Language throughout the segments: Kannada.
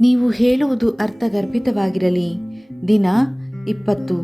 ನೀವು ಹೇಳುವುದು ಅರ್ಥಗರ್ಭಿತವಾಗಿರಲಿ. ದಿನ ಇಪ್ಪತ್ತು.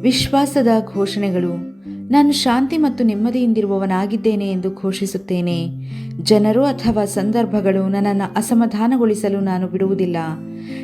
ವಿಶ್ವಾಸದ ಘೋಷಣೆಗಳು. ನಾನು ಶಾಂತಿ ಮತ್ತು ನೆಮ್ಮದಿಯಿಂದಿರುವವನಾಗಿದ್ದೇನೆ ಎಂದು ಘೋಷಿಸುತ್ತೇನೆ. ಜನರು ಅಥವಾ ಸಂದರ್ಭಗಳು ನನ್ನನ್ನು ಅಸಮಾಧಾನಗೊಳಿಸಲು ನಾನು ಬಿಡುವುದಿಲ್ಲ.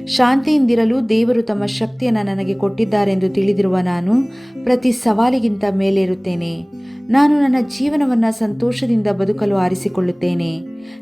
ಶಾಂತಿಯಿಂದಿರಲು ದೇವರು ತಮ್ಮ ಶಕ್ತಿಯನ್ನು ನನಗೆ ಕೊಟ್ಟಿದ್ದಾರೆಂದು ತಿಳಿದಿರುವ ನಾನು ಪ್ರತಿ ಸವಾಲಿಗಿಂತ ಮೇಲೇರುತ್ತೇನೆ. ನಾನು ನನ್ನ ಜೀವನವನ್ನು ಸಂತೋಷದಿಂದ ಬದುಕಲು ಆರಿಸಿಕೊಳ್ಳುತ್ತೇನೆ.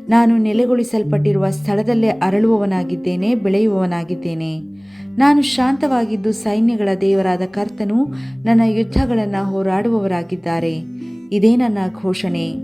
ನಾನು ನೆಲೆಗೊಳಿಸಲ್ಪಟ್ಟಿರುವ ಸ್ಥಳದಲ್ಲೇ ಅರಳುವವನಾಗಿದ್ದೇನೆ, ಬೆಳೆಯುವವನಾಗಿದ್ದೇನೆ. ನಾನು ಶಾಂತವಾಗಿದ್ದು ಸೈನ್ಯಗಳ ದೇವರಾದ ಕರ್ತನು ನನ್ನ ಯುದ್ಧಗಳನ್ನು ಹೋರಾಡುವವರಾಗಿದ್ದಾರೆ. ಇದೇ ನನ್ನ ಘೋಷಣೆ.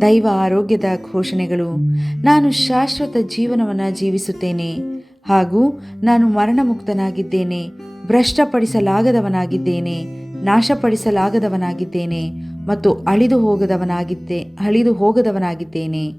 ದೈವ ಆರೋಗ್ಯದ ಘೋಷಣೆಗಳು. ನಾನು ಶಾಶ್ವತ ಜೀವನವನ್ನು ಜೀವಿಸುತ್ತೇನೆ. ಹಾಗೂ ನಾನು ಮರಣಮುಕ್ತನಾಗಿದ್ದೇನೆ. ಭ್ರಷ್ಟಪಡಿಸಲಾಗದವನಾಗಿದ್ದೇನೆ. ನಾಶಪಡಿಸಲಾಗದವನಾಗಿದ್ದೇನೆ ಮತ್ತು ಅಳಿದು ಹೋಗದವನಾಗಿದ್ದೆ, ಅಳಿದು ಹೋಗದವನಾಗಿದ್ದೇನೆ.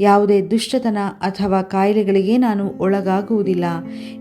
ಯಾವುದೇ ದುಷ್ಟತನ ಅಥವಾ ಕಾಯಿಲೆಗಳಿಗೆ ನಾನು ಒಳಗಾಗುವುದಿಲ್ಲ,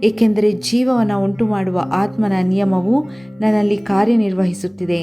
ಏಕೆಂದರೆ ಜೀವವನ್ನು ಉಂಟು ಮಾಡುವ ಆತ್ಮನ ನಿಯಮವು ನನ್ನಲ್ಲಿ ಕಾರ್ಯನಿರ್ವಹಿಸುತ್ತಿದೆ.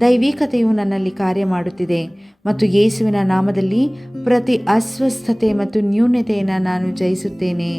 ದೈವಿಕತೆಯು ನನ್ನಲ್ಲಿ ಕಾರ್ಯ ಮಾಡುತ್ತಿದೆ ಮತ್ತು ಯೇಸುವಿನ ನಾಮದಲ್ಲಿ ಪ್ರತಿ ಅಸ್ವಸ್ಥತೆ ಮತ್ತು ನ್ಯೂನ್ಯತೆಯನ್ನು ನಾನು ಜಯಿಸುತ್ತೇನೆ.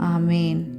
ಆಮೇನ್.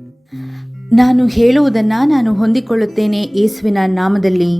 ನಾನು ಹೇಳುವುದನ್ನು ನಾನು ಹೊಂದಿಕೊಳ್ಳುತ್ತೇನೆ ಯೇಸುವಿನ ನಾಮದಲ್ಲಿ.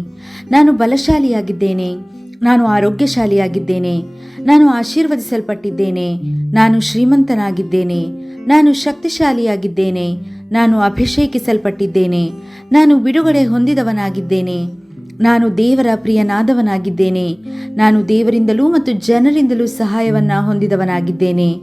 ನಾನು ಬಲಶಾಲಿಯಾಗಿದ್ದೇನೆ. ನಾನು ಆರೋಗ್ಯಶಾಲಿಯಾಗಿದ್ದೇನೆ. ನಾನು ಆಶೀರ್ವದಿಸಲ್ಪಟ್ಟಿದ್ದೇನೆ. ನಾನು ಶ್ರೀಮಂತನಾಗಿದ್ದೇನೆ. ನಾನು ಶಕ್ತಿಶಾಲಿಯಾಗಿದ್ದೇನೆ. ನಾನು ಅಭಿಷೇಕಿಸಲ್ಪಟ್ಟಿದ್ದೇನೆ. ನಾನು ಬಿಡುಗಡೆ ಹೊಂದಿದವನಾಗಿದ್ದೇನೆ. ನಾನು ದೇವರ ಪ್ರಿಯನಾದವನಾಗಿದ್ದೇನೆ. ನಾನು ದೇವರಿಂದಲೂ ಮತ್ತು ಜನರಿಂದಲೂ ಸಹಾಯವನ್ನು ಹೊಂದಿದವನಾಗಿದ್ದೇನೆ.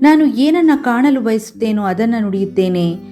ನಾನು ಏನನ್ನು ಕಾಣಲು ಬಯಸುತ್ತೇನೋ ಅದನ್ನು ನುಡಿಯುತ್ತೇನೆ.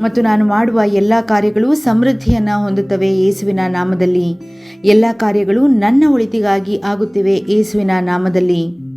ಮತ್ತು ನಾನು ಮಾಡುವ ಎಲ್ಲ ಕಾರ್ಯಗಳು ಸಮೃದ್ಧಿಯನ್ನು ಹೊಂದುತ್ತವೆ ಯೇಸುವಿನ ನಾಮದಲ್ಲಿ. ಎಲ್ಲ ಕಾರ್ಯಗಳು ನನ್ನ ಒಳಿತಿಗಾಗಿ ಆಗುತ್ತಿವೆ ಯೇಸುವಿನ ನಾಮದಲ್ಲಿ.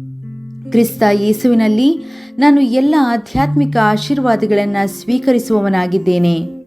ಕ್ರಿಸ್ತ ಯೇಸುವಿನಲ್ಲಿ ನಾನು ಎಲ್ಲ ಆಧ್ಯಾತ್ಮಿಕ ಆಶೀರ್ವಾದಗಳನ್ನು ಸ್ವೀಕರಿಸುವವನಾಗಿದ್ದೇನೆ.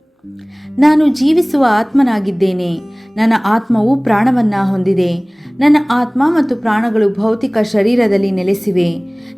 ನಾನು ಜೀವಿಸುವ ಆತ್ಮನಾಗಿದ್ದೇನೆ. ನನ್ನ ಆತ್ಮವು ಪ್ರಾಣವನ್ನು ಹೊಂದಿದೆ. ನನ್ನ ಆತ್ಮ ಮತ್ತು ಪ್ರಾಣಗಳು ಭೌತಿಕ ಶರೀರದಲ್ಲಿ ನೆಲೆಸಿವೆ.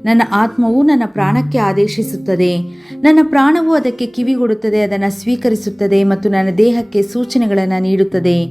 ನನ್ನ ಆತ್ಮವು ನನ್ನ ಪ್ರಾಣಕ್ಕೆ ಆದೇಶಿಸುತ್ತದೆ. ನನ್ನ ಪ್ರಾಣವು ಅದಕ್ಕೆ ಕಿವಿಗೊಡುತ್ತದೆ ಅದನ್ನು ಸ್ವೀಕರಿಸುತ್ತದೆ ಮತ್ತು ನನ್ನ ದೇಹಕ್ಕೆ ಸೂಚನೆಗಳನ್ನು ನೀಡುತ್ತದೆ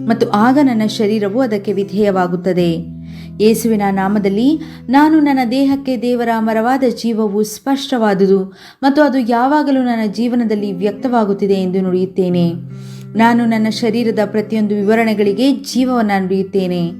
ಮತ್ತು ಆಗ ನನ್ನ ಶರೀರವು ಅದಕ್ಕೆ ವಿಧೇಯವಾಗುತ್ತದೆ. ಯೇಸುವಿನ ನಾಮದಲ್ಲಿ ನಾನು ನನ್ನ ದೇಹಕ್ಕೆ ದೇವರ ಅಮರವಾದ ಜೀವವು ಸ್ಪಷ್ಟವಾದುದು ಮತ್ತು ಅದು ಯಾವಾಗಲೂ ನನ್ನ ಜೀವನದಲ್ಲಿ ವ್ಯಕ್ತವಾಗುತ್ತಿದೆ ಎಂದು ನುಡಿಯುತ್ತೇನೆ. ನಾನು ನನ್ನ ಶರೀರದ ಪ್ರತಿಯೊಂದು ವಿವರಣೆಗಳಿಗೆ ಜೀವವನ್ನು ನುಡಿಯುತ್ತೇನೆ.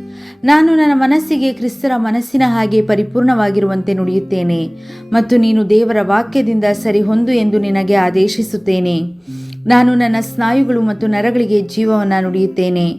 ನಾನು ನನ್ನ ಮನಸ್ಸಿಗೆ ಕ್ರಿಸ್ತರ ಮನಸ್ಸಿನ ಹಾಗೆ ಪರಿಪೂರ್ಣವಾಗಿರುವಂತೆ ನುಡಿಯುತ್ತೇನೆ ಮತ್ತು ನೀನು ದೇವರ ವಾಕ್ಯದಿಂದ ಸರಿಹೊಂದು ಎಂದು ನಿನಗೆ ಆದೇಶಿಸುತ್ತೇನೆ. ನಾನು ನನ್ನ ಸ್ನಾಯುಗಳು ಮತ್ತು ನರಗಳಿಗೆ ಜೀವವನ್ನು ನುಡಿಯುತ್ತೇನೆ.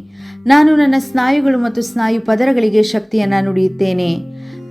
ನಾನು ನನ್ನ ಸ್ನಾಯುಗಳು ಮತ್ತು ಸ್ನಾಯು ಪದರಗಳಿಗೆ ಶಕ್ತಿಯನ್ನು ನುಡಿಯುತ್ತೇನೆ.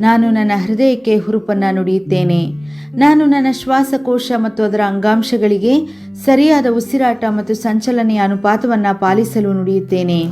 ನಾನು ನನ್ನ ಹೃದಯಕ್ಕೆ ಹುರುಪನ್ನು ನುಡಿಯುತ್ತೇನೆ. ನಾನು ನನ್ನ ಶ್ವಾಸಕೋಶ ಮತ್ತು ಅದರ ಅಂಗಾಂಶಗಳಿಗೆ ಸರಿಯಾದ ಉಸಿರಾಟ ಮತ್ತು ಸಂಚಲನೆಯ ಅನುಪಾತವನ್ನು ಪಾಲಿಸಲು ನುಡಿಯುತ್ತೇನೆ.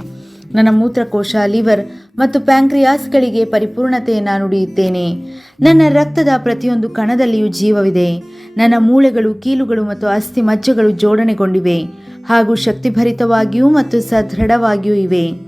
ನನ್ನ ಮೂತ್ರಕೋಶ, ಲಿವರ್ ಮತ್ತು ಪ್ಯಾಂಕ್ರಿಯಾಸ್ಗಳಿಗೆ ಪರಿಪೂರ್ಣತೆಯನ್ನು ನುಡಿಯುತ್ತೇನೆ. ನನ್ನ ರಕ್ತದ ಪ್ರತಿಯೊಂದು ಕಣದಲ್ಲಿಯೂ ಜೀವವಿದೆ. ನನ್ನ ಮೂಳೆಗಳು, ಕೀಲುಗಳು ಮತ್ತು ಅಸ್ಥಿ ಮಜ್ಜೆಗಳು ಜೋಡಣೆಗೊಂಡಿವೆ. ಹಾಗೂ ಶಕ್ತಿಭರಿತವಾಗಿಯೂ ಮತ್ತು ಸದೃಢವಾಗಿಯೂ ಇವೆ.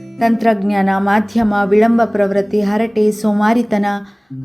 ತಂತ್ರಜ್ಞಾನ, ಮಾಧ್ಯಮ, ವಿಳಂಬ ಪ್ರವೃತ್ತಿ, ಹರಟೆ, ಸೋಮಾರಿತನ,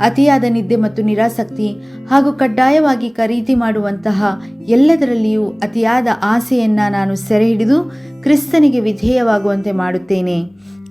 ಅತಿಯಾದ ನಿದ್ದೆ ಮತ್ತು ನಿರಾಸಕ್ತಿ ಹಾಗೂ ಕಡ್ಡಾಯವಾಗಿ ಖರೀದಿ ಮಾಡುವಂತಹ ಎಲ್ಲದರಲ್ಲಿಯೂ ಅತಿಯಾದ ಆಸೆಯನ್ನು ನಾನು ಸೆರೆ ಹಿಡಿದು ಕ್ರಿಸ್ತನಿಗೆ ವಿಧೇಯವಾಗುವಂತೆ ಮಾಡುತ್ತೇನೆ.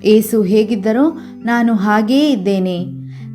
ಏಸು ಹೇಗಿದ್ದರೋ ನಾನು ಹಾಗೇ ಇದ್ದೇನೆ.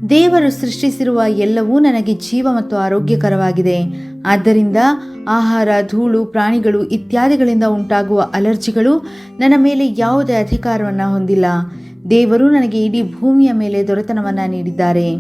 ದೇವರು ಸೃಷ್ಟಿಸಿರುವ ಎಲ್ಲವೂ ನನಗೆ ಜೀವ ಮತ್ತು ಆರೋಗ್ಯಕರವಾಗಿದೆ. ಆದ್ದರಿಂದ ಆಹಾರ, ಧೂಳು, ಪ್ರಾಣಿಗಳು ಇತ್ಯಾದಿಗಳಿಂದ ಉಂಟಾಗುವ ಅಲರ್ಜಿಗಳು ನನ್ನ ಮೇಲೆ ಯಾವುದೇ ಅಧಿಕಾರವನ್ನು ಹೊಂದಿಲ್ಲ. ದೇವರು ನನಗೆ ಇಡೀ ಭೂಮಿಯ ಮೇಲೆ ದೊರೆತನವನ್ನು ನೀಡಿದ್ದಾರೆ.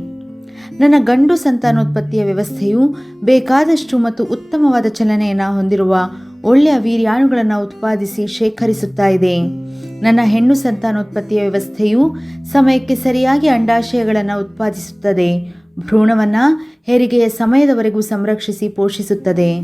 ನನ್ನ ಗಂಡು ಸಂತಾನೋತ್ಪತ್ತಿಯ ವ್ಯವಸ್ಥೆಯು ಬೇಕಾದಷ್ಟು ಮತ್ತು ಉತ್ತಮವಾದ ಚಲನೆಯನ್ನು ಹೊಂದಿರುವ ಒಳ್ಳೆಯ ವೀರ್ಯಾಣುಗಳನ್ನು ಉತ್ಪಾದಿಸಿ ಶೇಖರಿಸುತ್ತಾ ಇದೆ. ನನ್ನ ಹೆಣ್ಣು ಸಂತಾನೋತ್ಪತ್ತಿಯ ವ್ಯವಸ್ಥೆಯು ಸಮಯಕ್ಕೆ ಸರಿಯಾಗಿ ಅಂಡಾಶಯಗಳನ್ನು ಉತ್ಪಾದಿಸುತ್ತದೆ. ಭ್ರೂಣವನ್ನು ಹೆರಿಗೆಯ ಸಮಯದವರೆಗೂ ಸಂರಕ್ಷಿಸಿ ಪೋಷಿಸುತ್ತದೆ.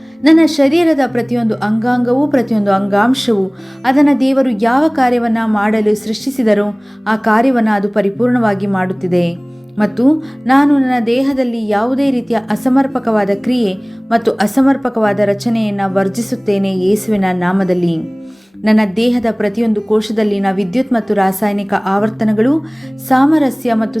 ನನ್ನ ಶರೀರದ ಪ್ರತಿಯೊಂದು ಅಂಗಾಂಗವೂ ಪ್ರತಿಯೊಂದು ಅಂಗಾಂಶವೂ ಅದನ್ನು ದೇವರು ಯಾವ ಕಾರ್ಯವನ್ನು ಮಾಡಲು ಸೃಷ್ಟಿಸಿದರೋ ಆ ಕಾರ್ಯವನ್ನು ಅದು ಪರಿಪೂರ್ಣವಾಗಿ ಮಾಡುತ್ತಿದೆ. ಮತ್ತು ನಾನು ನನ್ನ ದೇಹದಲ್ಲಿ ಯಾವುದೇ ರೀತಿಯ ಅಸಮರ್ಪಕವಾದ ಕ್ರಿಯೆ ಮತ್ತು ಅಸಮರ್ಪಕವಾದ ರಚನೆಯನ್ನು ವರ್ಜಿಸುತ್ತೇನೆ ಯೇಸುವಿನ ನಾಮದಲ್ಲಿ. ನನ್ನ ದೇಹದ ಪ್ರತಿಯೊಂದು ಕೋಶದಲ್ಲಿನ ವಿದ್ಯುತ್ ಮತ್ತು ರಾಸಾಯನಿಕ ಆವರ್ತನಗಳು ಸಾಮರಸ್ಯ ಮತ್ತು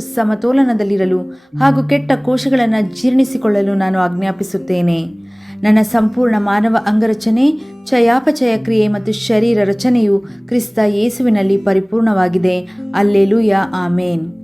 ಸಮತೋಲನದಲ್ಲಿರಲು ಹಾಗೂ ಕೆಟ್ಟ ಕೋಶಗಳನ್ನು ಜೀರ್ಣಿಸಿಕೊಳ್ಳಲು ನಾನು ಆಜ್ಞಾಪಿಸುತ್ತೇನೆ. ನನ್ನ ಸಂಪೂರ್ಣ ಮಾನವ ಅಂಗರಚನೆ, ಚಯಾಪಚಯ ಕ್ರಿಯೆ ಮತ್ತು ಶರೀರ ರಚನೆಯು ಕ್ರಿಸ್ತ ಯೇಸುವಿನಲ್ಲಿ ಪರಿಪೂರ್ಣವಾಗಿದೆ. ಅಲ್ಲೆಲುಯ, ಆಮೇನ್.